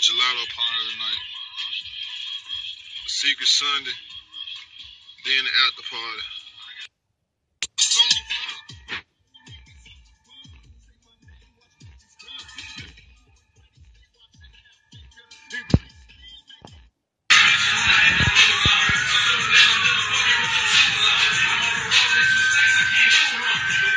Gelato party tonight. Secret Sunday, then the after party.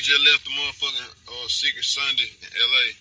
We just left the motherfucking uh, Secret Sunday in LA.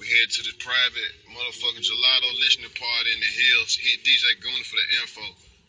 We head to the private motherfucking gelato listening party in the hills. Hit DJ Gooner for the info.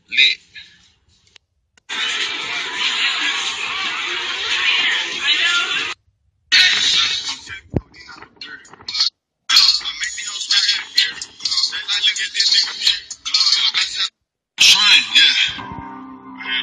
Lit. Yeah.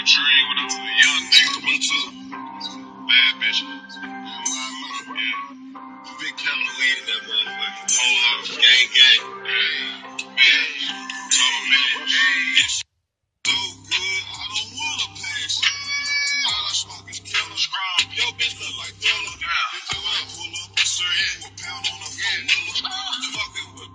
Dream when I was a young nigga, me too. Bad bitch. Yeah. Big count of weed in that motherfucker. Hold up. Gang, gang.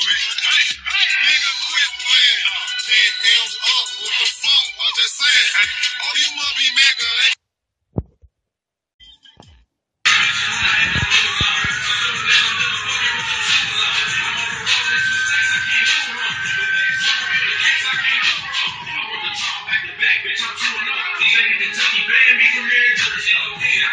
Nigga, quit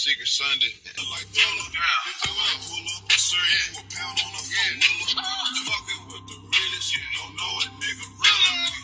Secret Sunday. Like Thriller. Yeah. So when I pull up, I serve you a pound on a four-wheeler. Fucking with the realest, you don't know it, nigga. Realer.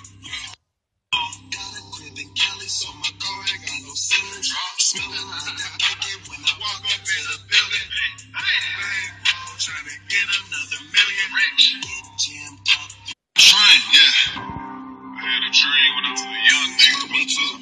Got a crib in Cali, so my car ain't got no ceiling. Smelling like that bacon when I walk up in the building. Bankroll, trying to get another million. Rich. Get jammed up. Train, yeah. I had a dream when I was a young nigga, me too.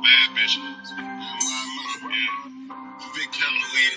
Bad bitch.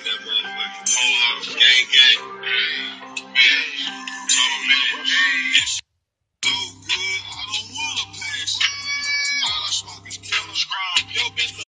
That motherfucker. Hold up. Gang, gang. Man. A minute. It's so good, I don't wanna pass. All I smoke is. Yo, bitch.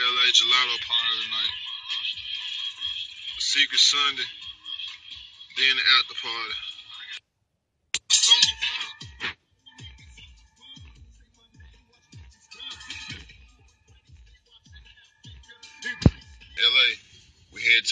LA Gelato party tonight. Secret Sunday, then the after party.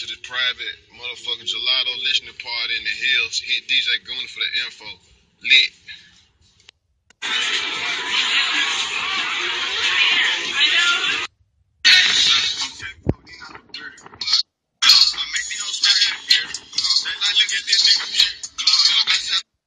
The private motherfucking gelato listening party in the hills. Hit DJ Gooner for the info. Lit.